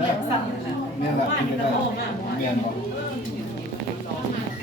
นะเมียนละกินได้เมียนบอก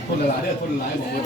คนละหลายเด้อคนละหลายบอกว่า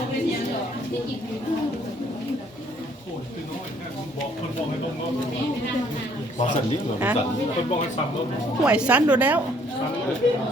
บอกสันนิดเหรอสันคนบอกให้สั่นรถห่วยสั้นดูแล้ว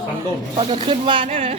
สั่นรถพอจะขึ้นมาเนี่ยนะ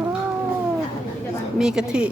อ้าวมีกะทิ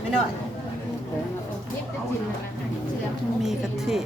ไม่น้อย มีกะทิ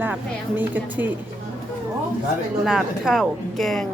ลาบมีกะทิลาบข้าวแกง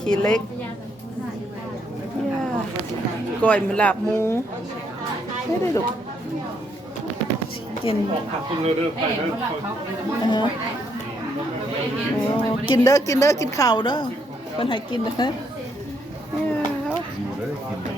ขี้เล็กย่าก้อยมลาบหมูไม่ได้ลูกกินกินเด้อกินเด้อกินข้าวเด้อคนให้กินเด้อเนี่ยเอา อยู่เลยกินตั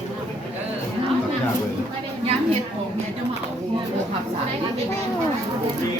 ดยากเลย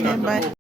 เห็นไป